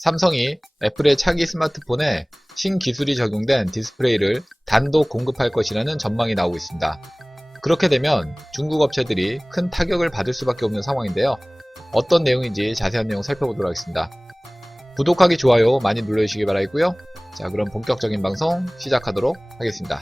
삼성이 애플의 차기 스마트폰에 신기술이 적용된 디스플레이를 단독 공급할 것이라는 전망이 나오고 있습니다. 그렇게 되면 중국 업체들이 큰 타격을 받을 수밖에 없는 상황인데요. 어떤 내용인지 자세한 내용 살펴보도록 하겠습니다. 구독하기, 좋아요 많이 눌러주시기 바라겠고요. 자, 그럼 본격적인 방송 시작하도록 하겠습니다.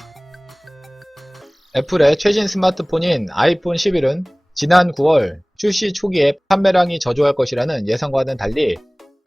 애플의 최신 스마트폰인 아이폰 11은 지난 9월 출시 초기에 판매량이 저조할 것이라는 예상과는 달리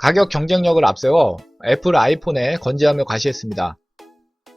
가격 경쟁력을 앞세워 애플 아이폰에 건재함을 과시했습니다.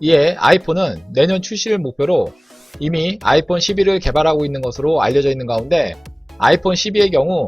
이에 아이폰은 내년 출시를 목표로 이미 아이폰 11을 개발하고 있는 것으로 알려져 있는 가운데 아이폰 12의 경우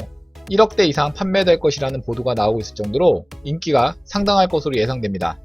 1억대 이상 판매될 것이라는 보도가 나오고 있을 정도로 인기가 상당할 것으로 예상됩니다.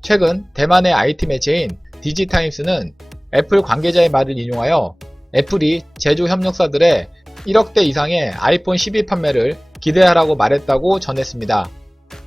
최근 대만의 IT 매체인 디지타임스는 애플 관계자의 말을 인용하여 애플이 제조 협력사들의 1억대 이상의 아이폰 12 판매를 기대하라고 말했다고 전했습니다.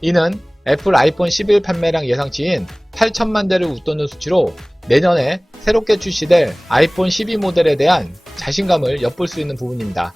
이는 애플 아이폰 11 판매량 예상치인 8천만 대를 웃도는 수치로 내년에 새롭게 출시될 아이폰 12 모델에 대한 자신감을 엿볼 수 있는 부분입니다.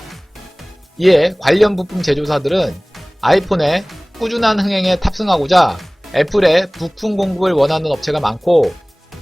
이에 관련 부품 제조사들은 아이폰의 꾸준한 흥행에 탑승하고자 애플의 부품 공급을 원하는 업체가 많고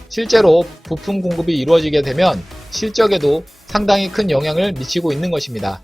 실제로 부품 공급이 이루어지게 되면 실적에도 상당히 큰 영향을 미치고 있는 것입니다.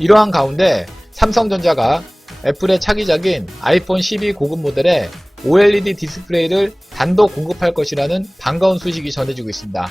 이러한 가운데 삼성전자가 애플의 차기작인 아이폰 12 고급 모델에 OLED 디스플레이를 단독 공급할 것이라는 반가운 소식이 전해지고 있습니다.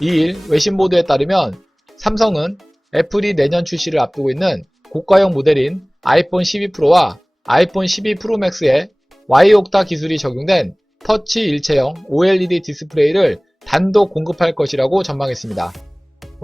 이 일 외신 보도에 따르면 삼성은 애플이 내년 출시를 앞두고 있는 고가형 모델인 아이폰 12 프로와 아이폰 12 프로 맥스에 Y옥타 기술이 적용된 터치 일체형 OLED 디스플레이를 단독 공급할 것이라고 전망했습니다.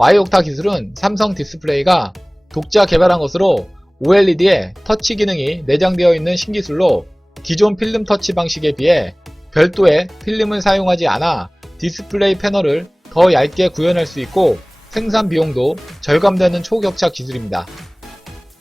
Y옥타 기술은 삼성 디스플레이가 독자 개발한 것으로 OLED에 터치 기능이 내장되어 있는 신기술로 기존 필름 터치 방식에 비해 별도의 필름을 사용하지 않아 디스플레이 패널을 더 얇게 구현할 수 있고 생산 비용도 절감되는 초격차 기술입니다.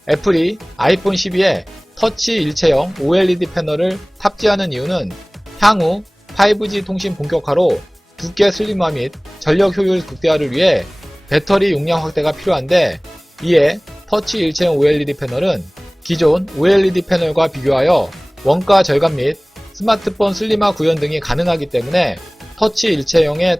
애플이 아이폰 12에 터치 일체형 OLED 패널을 탑재하는 이유는 향후 5G 통신 본격화로 두께 슬림화 및 전력 효율 극대화를 위해 배터리 용량 확대가 필요한데 이에 터치 일체형 OLED 패널은 기존 OLED 패널과 비교하여 원가 절감 및 스마트폰 슬림화 구현 등이 가능하기 때문에 터치 일체형의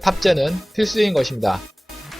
탑재는 필수인 것입니다.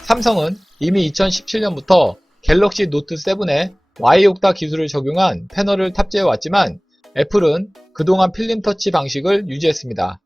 삼성은 이미 2017년부터 갤럭시 노트 7에 Y옥타 기술을 적용한 패널을 탑재해 왔지만 애플은 그동안 필름 터치 방식을 유지했습니다.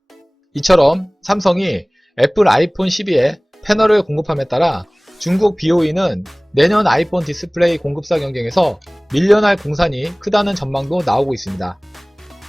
이처럼 삼성이 애플 아이폰 12에 패널을 공급함에 따라 중국 BOE는 내년 아이폰 디스플레이 공급사 경쟁에서 밀려날 공산이 크다는 전망도 나오고 있습니다.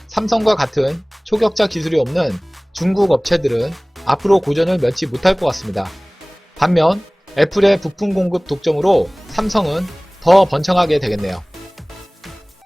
삼성과 같은 초격차 기술이 없는 중국 업체들은 앞으로 고전을 면치 못할 것 같습니다. 반면 애플의 부품 공급 독점으로 삼성은 더 번창하게 되겠네요.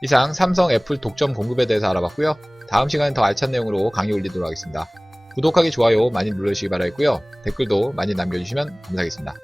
이상 삼성 애플 독점 공급에 대해서 알아봤고요. 다음 시간엔 더 알찬 내용으로 강의 올리도록 하겠습니다. 구독하기, 좋아요 많이 눌러주시기 바라겠고요. 댓글도 많이 남겨주시면 감사하겠습니다.